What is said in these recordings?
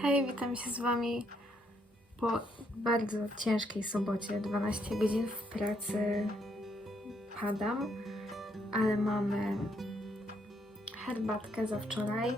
Hej, witam się z Wami po bardzo ciężkiej sobocie. 12 godzin w pracy padam, ale mamy herbatkę za wczoraj,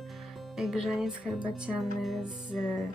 grzaniec herbaciany z e,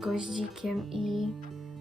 goździkiem i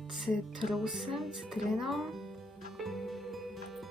cytrusem, cytryną,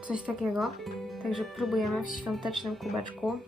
coś takiego. Także próbujemy w świątecznym kubeczku.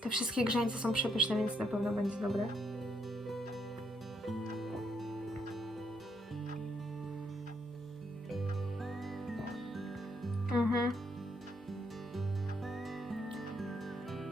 Te wszystkie grzańce są przepyszne, więc na pewno będzie dobre.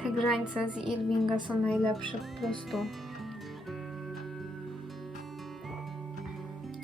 Te grzańce z Irvinga są najlepsze po prostu.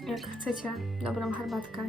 Jak chcecie dobrą herbatkę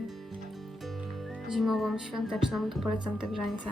zimową, świąteczną, to polecam te grzańce.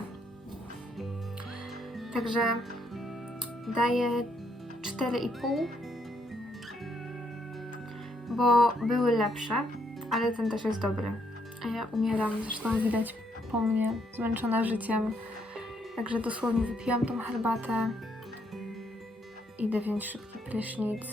Także daję 4,5 bo były lepsze, ale ten też jest dobry. A ja umieram, zresztą widać po mnie, zmęczona życiem. Także dosłownie wypiłam tą herbatę. Idę wziąć szybki prysznic,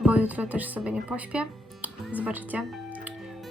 bo jutro też sobie nie pośpię. Zobaczycie,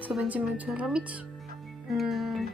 co będziemy jutro robić. Mm,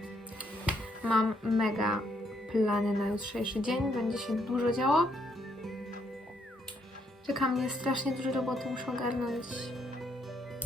mam mega plany na jutrzejszy dzień. Będzie się dużo działo. Czeka mnie strasznie dużo roboty. Muszę ogarnąć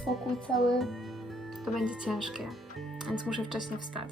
pokój cały. To będzie ciężkie, więc muszę wcześniej wstać.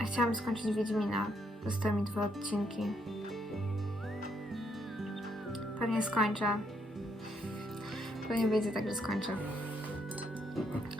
A chciałam skończyć Wiedźmina. Zostały mi dwa odcinki. Pewnie skończę. Pewnie wyjdzie tak, że skończę.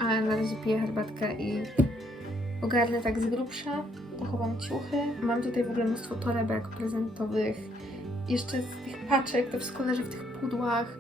Ale na razie piję herbatkę i ogarnę tak z grubsza. Pochowam ciuchy. Mam tutaj w ogóle mnóstwo torebek prezentowych. Jeszcze z tych paczek, to wszystko leży w tych pudłach.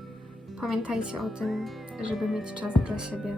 Pamiętajcie o tym, żeby mieć czas dla siebie.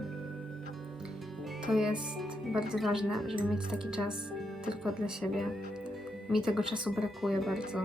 To jest bardzo ważne, żeby mieć taki czas tylko dla siebie. Mi tego czasu brakuje bardzo.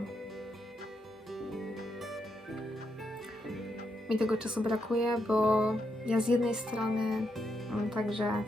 Mi tego czasu brakuje, bo ja z jednej strony mam tak, że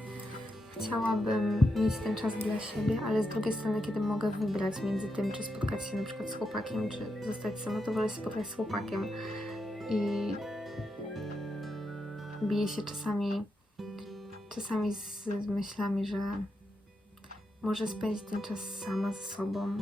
chciałabym mieć ten czas dla siebie, ale z drugiej strony, kiedy mogę wybrać między tym, czy spotkać się na przykład z chłopakiem, czy zostać sama, to wolę spotkać z chłopakiem. I bije się czasami, czasami z, z myślami, że może spędzić ten czas sama ze sobą.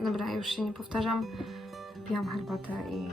Dobra, już się nie powtarzam. Piłam herbatę i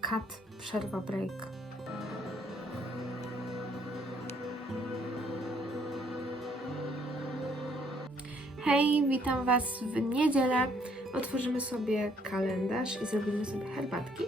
kat, przerwa, break. Hej, witam Was w niedzielę. Otworzymy sobie kalendarz i zrobimy sobie herbatki.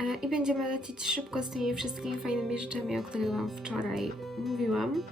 E, I będziemy lecieć szybko z tymi wszystkimi fajnymi rzeczami, o których Wam wczoraj mówiłam.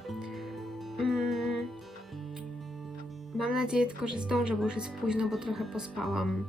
Mm, Mam nadzieję tylko, że zdążę, bo już jest późno, bo trochę pospałam.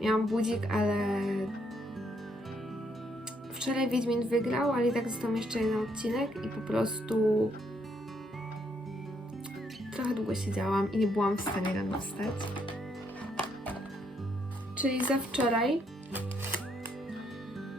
Miałam budzik, ale wczoraj Wiedźmin wygrał, ale i tak został jeszcze jeden odcinek i po prostu trochę długo siedziałam i nie byłam w stanie rano wstać. Czyli za wczoraj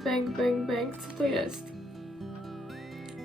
Bang, bang, bang. Co to jest?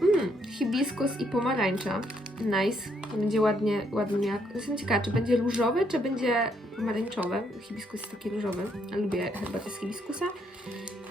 Mmm, hibiskus i pomarańcza. Nice. To będzie ładnie, ładnie jak... Jestem ciekawa, czy będzie różowe, czy będzie pomarańczowe. Hibiskus jest taki różowy. Lubię herbatę z hibiskusa.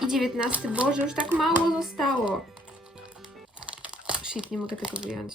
I 19. Boże, już tak mało zostało. Shit, nie mogę tego wyjąć.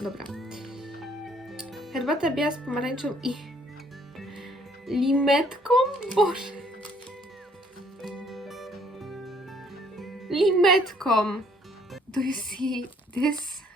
Dobra. Herbata biała z pomarańczą i limetką? Boże. limetką. Jest jej. To jest.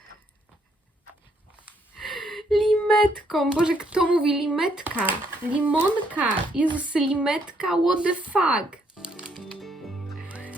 Limetką. Boże, kto mówi limetka? Limonka. Jezus, limetka? What the fuck?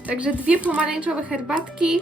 Także dwie pomarańczowe herbatki.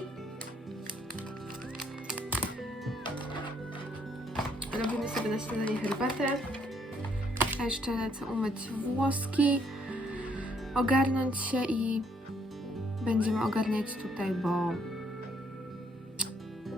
Robimy sobie na śniadanie herbatę. A jeszcze lecę umyć włoski, ogarnąć się i będziemy ogarniać tutaj, bo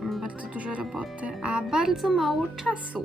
bardzo dużo roboty, a bardzo mało czasu.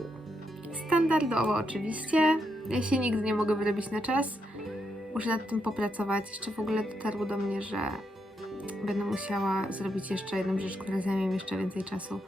Standardowo oczywiście. Ja się nigdy nie mogę wyrobić na czas. Muszę nad tym popracować. Jeszcze w ogóle dotarło do mnie, że będę musiała zrobić jeszcze jedną rzecz, która zajmie mi jeszcze więcej czasu.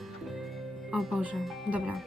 O Boże, dobra.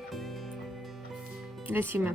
Lecimy.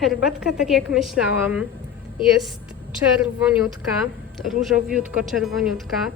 Herbatka, tak jak myślałam, jest czerwoniutka. różowiutko, czerwoniutka.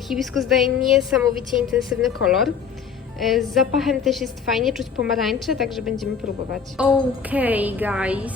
Hibiskus daje niesamowicie intensywny kolor. E, Z zapachem też jest fajnie, czuć pomarańcze, także będziemy próbować. Okej, guys.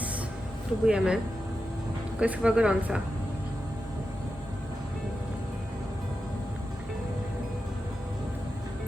Próbujemy. Tylko jest chyba gorąca.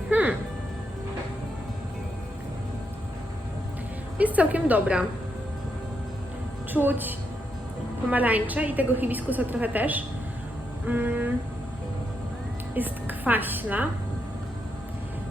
Hmm. Jest całkiem dobra. Czuć pomarańcze i tego hibiskusa trochę też. Mm. Jest kwaśna.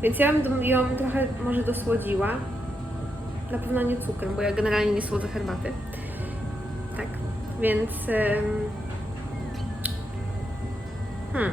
Więc ja bym ją trochę może dosłodziła. Na pewno nie cukrem, bo ja generalnie nie słodzę herbaty. Tak, więc... Hmm.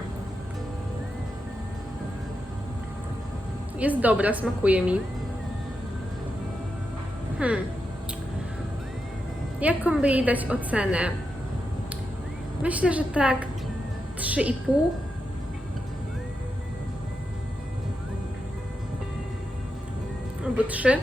Jest dobra, smakuje mi. Hmm. Jaką by jej dać ocenę? Myślę, że tak 3,5. Albo 3.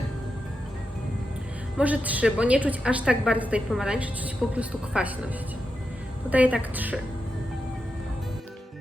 Może 3, bo nie czuć aż tak bardzo tej pomarańczy, czuć po prostu kwaśność. Podaję tak 3.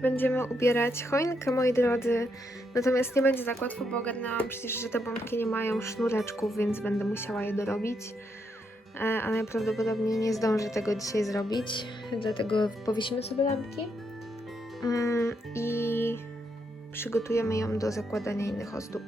Będziemy ubierać choinkę, moi drodzy. Natomiast nie będzie tak łatwo, bo ogarnęłam przecież, że te bombki nie mają sznureczków, więc będę musiała je dorobić. E, A najprawdopodobniej nie zdążę tego dzisiaj zrobić, dlatego powiesimy sobie lampki Mm, i przygotujemy ją do zakładania innych ozdób.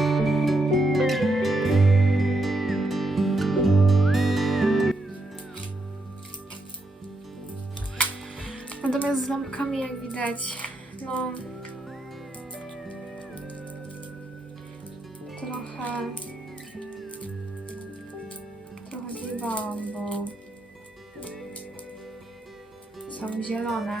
Zielone,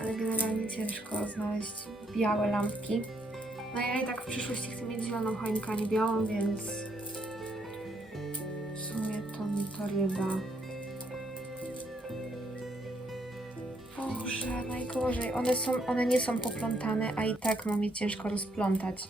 ale generalnie ciężko znaleźć białe lampki. No ja i tak w przyszłości chcę mieć zieloną choinkę, a nie białą, więc. W sumie to mi to ryba. Boże, najgorzej. One, są, one nie są poplątane, a i tak mam je ciężko rozplątać.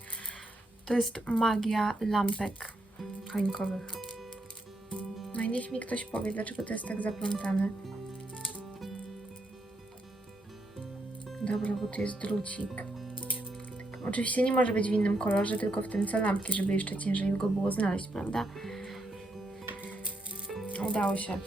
To jest magia lampek choinkowych. No i niech mi ktoś powie, dlaczego to jest tak zaplątane. Dobra, bo tu jest drucik. Oczywiście nie może być w innym kolorze, tylko w tym co lampki, żeby jeszcze ciężej go było znaleźć, prawda? Udało się.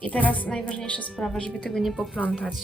I teraz najważniejsza sprawa, żeby tego nie poplątać.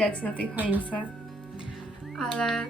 Widać na tej choince. Ale...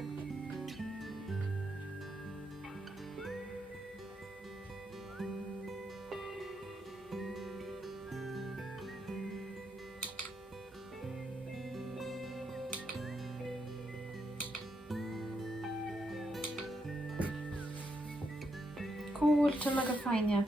Kurczę, mega fajnie.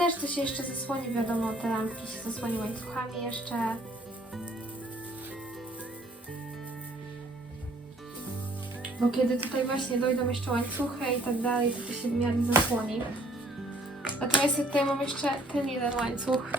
Też coś jeszcze zasłoni? Wiadomo, te lampki się zasłoni łańcuchami jeszcze. Bo kiedy tutaj właśnie dojdą jeszcze łańcuchy i tak dalej, to to się w miarę zasłoni. Natomiast tutaj mam jeszcze ten jeden łańcuch.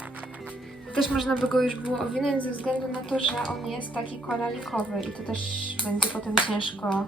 Też można by go już było owinąć ze względu na to, że on jest taki koralikowy i to też będzie potem ciężko,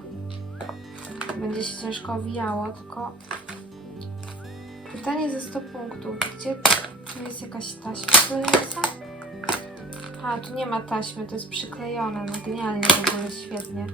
będzie się ciężko owijało, tylko Pytanie ze 100 punktów. Gdzie tu jest jakaś taśma klejąca? A, tu nie ma taśmy, to jest przyklejone. No genialnie w ogóle, świetnie.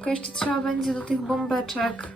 Tylko jeszcze trzeba będzie do tych bombeczek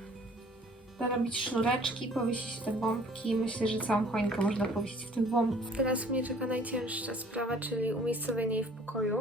dorobić sznureczki, powiesić te bombki. Myślę, że całą choinkę można powiesić w tych bombkach. Teraz mnie czeka najcięższa sprawa, czyli umiejscowienie jej w pokoju.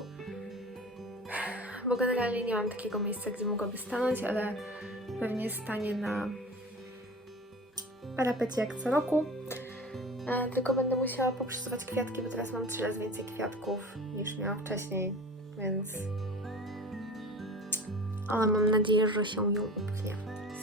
Bo generalnie nie mam takiego miejsca, gdzie mogłaby stanąć, ale pewnie stanie na parapecie jak co roku. E, tylko będę musiała poprzysuwać kwiatki, bo teraz mam trzy razy więcej kwiatków niż miałam wcześniej, więc... Ale mam nadzieję, że się ją upnie.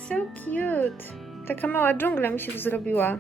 So cute! Taka mała dżungla mi się tu zrobiła.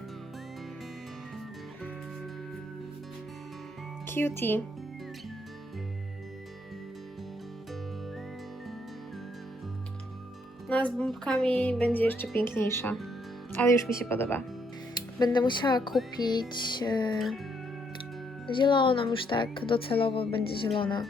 Cutie. No a z bombkami będzie jeszcze piękniejsza. Ale już mi się podoba. Będę musiała kupić e, zieloną, już tak docelowo będzie zielona.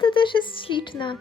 To też jest śliczna.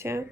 Paznokcie.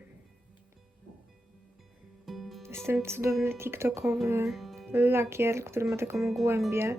Jest ten cudowny TikTokowy lakier, który ma taką głębię.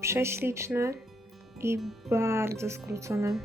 Prześliczny i bardzo skrócony.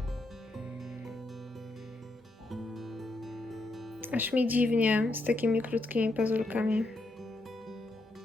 Aż mi dziwnie z takimi krótkimi pazurkami.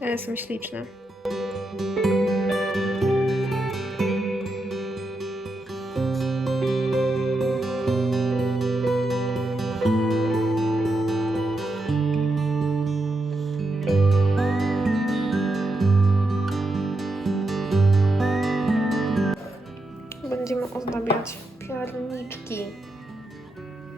Ale są śliczne.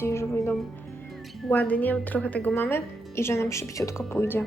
Nadzieję, że wyjdą ładnie. Trochę tego mamy i że nam szybciutko pójdzie.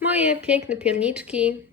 Moje piękne pierniczki.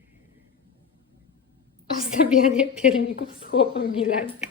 Ozdabianie pierników z chłopem Milenka.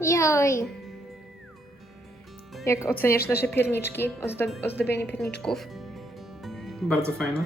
Joj! Jak oceniasz nasze pierniczki, ozda- ozdabianie pierniczków? Bardzo fajne.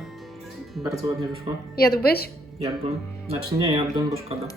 Bardzo ładnie wyszło. Jadłbyś? Jadłem. Znaczy nie jadłem, bo szkoda.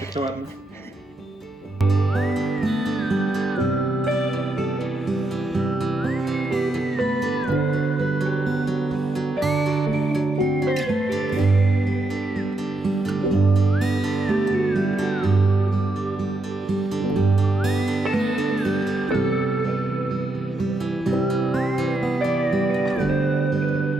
Takie ładne.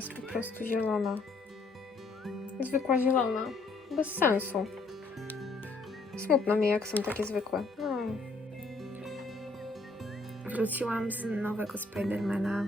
Jest po prostu zielona. Zwykła zielona. Bez sensu. Smutno mi, jak są takie zwykłe. No. Wróciłam z nowego Spidermana.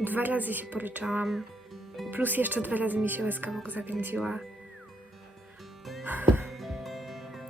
Dwa razy się poryczałam. Plus jeszcze dwa razy mi się łezka wokół zakręciła.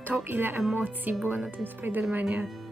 To ile emocji było na tym Spidermanie.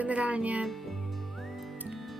Generalnie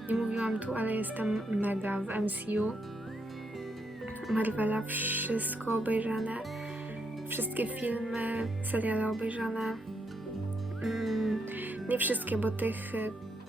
nie mówiłam tu, ale jestem mega w MCU. Marvela wszystko obejrzane. Wszystkie filmy, seriale obejrzane. Mm, nie wszystkie, bo tych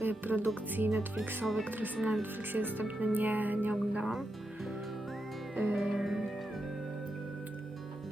y, produkcji Netflixowych, które są na Netflixie dostępne, nie, nie oglądałam.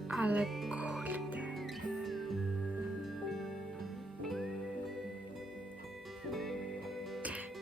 Ale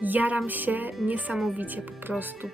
Jaram się niesamowicie po prostu.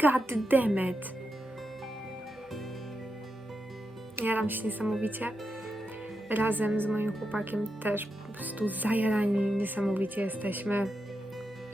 God damn it. Jaram się niesamowicie. Razem z moim chłopakiem też po prostu zajarani niesamowicie jesteśmy.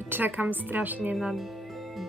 I czekam strasznie na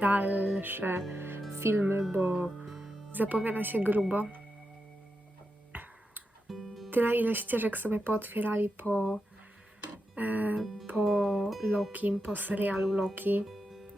dalsze filmy, bo zapowiada się grubo. Tyle, ile ścieżek sobie pootwierali po, e, po Loki, po serialu Loki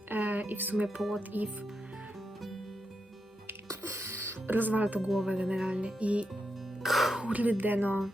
e, i w sumie po What If. Rozwala to głowę generalnie i kurde no,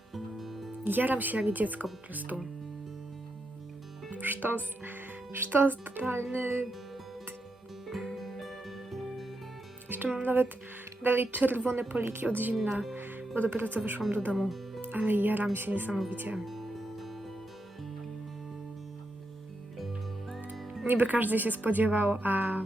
jaram się jak dziecko po prostu. Sztos, sztos totalny. Jeszcze mam nawet dalej czerwone poliki od zimna, bo dopiero co wyszłam do domu. Ale jaram się niesamowicie. Niby każdy się spodziewał, a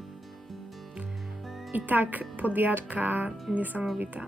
i tak podjarka niesamowita.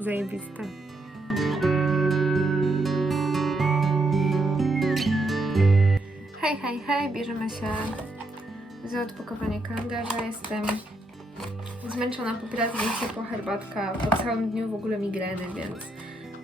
Zajebiste. Hej, hej, hej, bierzemy się za odpakowanie kalendarza. Jestem zmęczona poprawnie, ciepła herbatka, po całym dniu w ogóle migreny, więc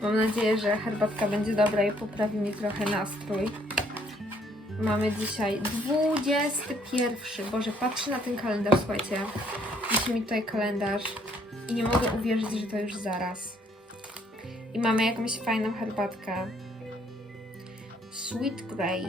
mam nadzieję, że herbatka będzie dobra i poprawi mi trochę nastrój. Mamy dzisiaj 21. Boże, patrzę na ten kalendarz, słuchajcie. Wisi mi tutaj kalendarz i nie mogę uwierzyć, że to już zaraz. I mamy jakąś fajną herbatkę. Sweet Grey.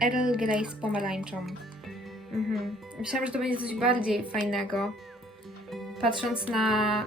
Earl Grey z pomarańczą. Mhm. Myślałam, że to będzie coś bardziej fajnego. Patrząc na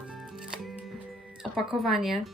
opakowanie.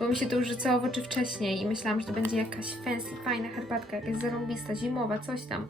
Bo mi się to już rzucało w oczy wcześniej i myślałam, że to będzie jakaś fancy, fajna herbatka, jakaś zarąbista, zimowa, coś tam.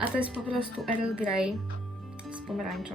A to jest po prostu Earl Grey z pomarańczą.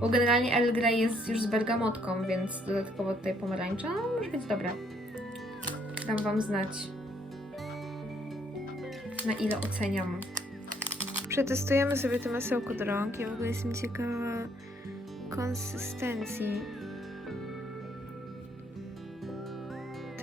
Bo generalnie Earl Grey jest już z bergamotką, więc dodatkowo tutaj pomarańcza, no może być dobra. Dam Wam znać, na ile oceniam. Przetestujemy sobie to masełko do rąk. Ja w ogóle jestem ciekawa konsystencji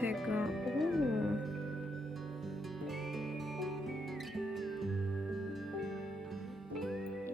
tego.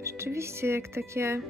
Rzeczywiście jak takie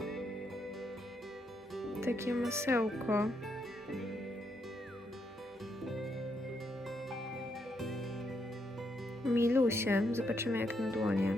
takie masełko. Milusie. Zobaczymy jak na dłonie.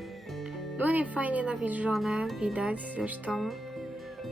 Dłonie fajnie nawilżone, widać zresztą.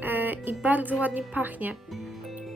E, I bardzo ładnie pachnie.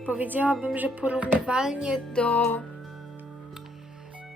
Powiedziałabym, że porównywalnie do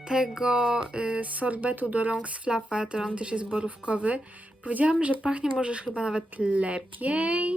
tego y, sorbetu do rąk z Flafa, to on też jest borówkowy. Powiedziałam, że pachnie możesz chyba nawet lepiej.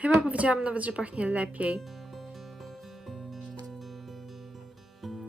Chyba powiedziałam nawet, że pachnie lepiej.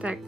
Tak.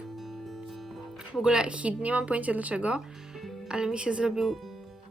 W ogóle hit, nie mam pojęcia dlaczego, ale mi się zrobił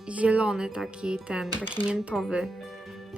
zielony taki ten, taki miętowy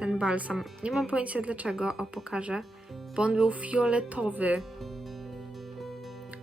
ten balsam. Nie mam pojęcia dlaczego, o pokażę, bo on był fioletowy.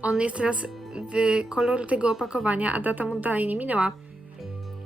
On jest teraz w kolor tego opakowania, a data mu dalej nie minęła,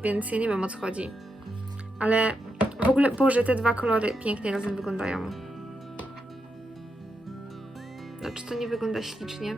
więc ja nie wiem o co chodzi. Ale w ogóle, Boże, te dwa kolory pięknie razem wyglądają. No, czy to nie wygląda ślicznie?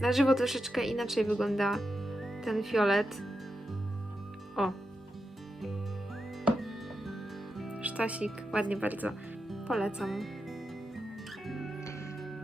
Na żywo troszeczkę inaczej wygląda ten fiolet. O, Sztasik, ładnie bardzo. Polecam.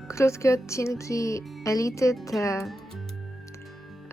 Krótkie odcinki Elity, te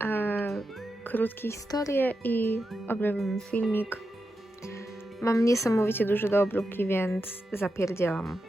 e, krótkie historie i obrobimy filmik. Mam niesamowicie dużo do obróbki, więc zapierdzielam.